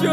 就